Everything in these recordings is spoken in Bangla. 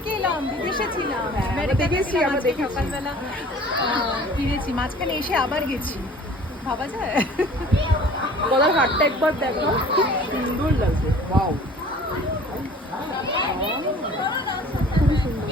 থেকে এলাম বিদেশে ছিলাম। হ্যাঁ, আমরা সকালবেলা ফিরেছি। মাঝখানে এসে আবার গেছি। ভাবা যায়? গলার হাটটা একবার দেখো। সুন্দর লাগছে ওয়াও। খুবই সুন্দর।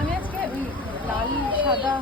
আমি আজকে ওই লাল সাদা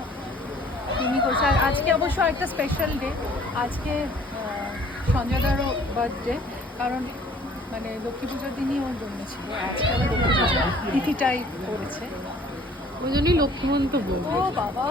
তিনি করছি। আর আজকে অবশ্য একটা স্পেশাল ডে আজকে সঞ্জয়দারও বার্থডে কারণ মানে লক্ষ্মী পুজোর দিনই ওর জন্মেছিল আজকে আবার লক্ষ্মী তিথিটাই পড়েছে ওই জন্যই লক্ষ্মীমন্ত ও বাবা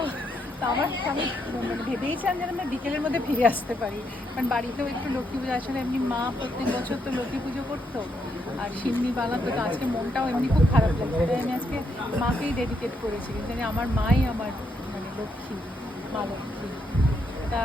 তা আমার আমি মানে ভেবেইছিলাম যেন আমি বিকেলের মধ্যে ফিরে আসতে পারি। কারণ বাড়িতেও একটু লক্ষ্মী পুজো আসলে এমনি মা প্রত্যেক বছর তো লক্ষ্মী পুজো করতো। আর সিন্নি বানাতো তো আজকে মনটাও এমনি খুব খারাপ লাগছে। তাই আমি আজকে মাকেই ডেডিকেট করেছি জানি আমার মাই আমার মানে লক্ষ্মী মা লক্ষ্মী। তা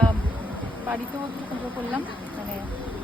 বাড়িতেও একটু পুজো করলাম মানে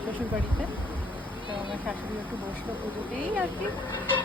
শ্বশুর বাড়িতে শাশুড়ি একটু বসল ও পুজোতেই আর কি,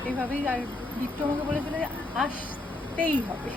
এইভাবেই আর বিট্টু আমাকে বলেছিল যে আসতেই হবে।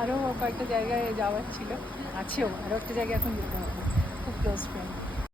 আরও কয়েকটা জায়গায় যাওয়ার ছিল, আছেও আরও একটা জায়গায় এখন যেতে হবে। খুব ক্লোজ ফ্রেন্ড